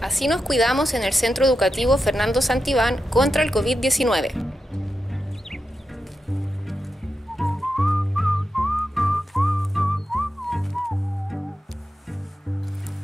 Así nos cuidamos en el Centro Educativo Fernando Santibán contra el COVID-19.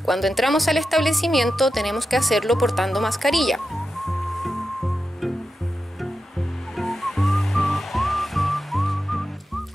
Cuando entramos al establecimiento tenemos que hacerlo portando mascarilla.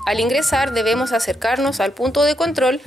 Al ingresar debemos acercarnos al punto de control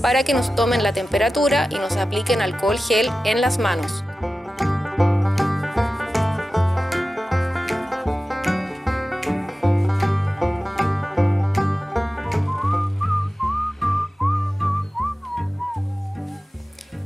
para que nos tomen la temperatura y nos apliquen alcohol gel en las manos.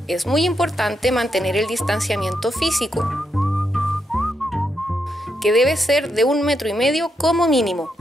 Es muy importante mantener el distanciamiento físico, que debe ser de un metro y medio como mínimo.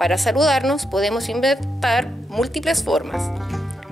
Para saludarnos podemos inventar múltiples formas.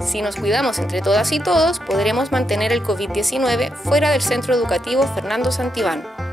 Si nos cuidamos entre todas y todos, podremos mantener el COVID-19 fuera del centro educativo Fernando Santibán.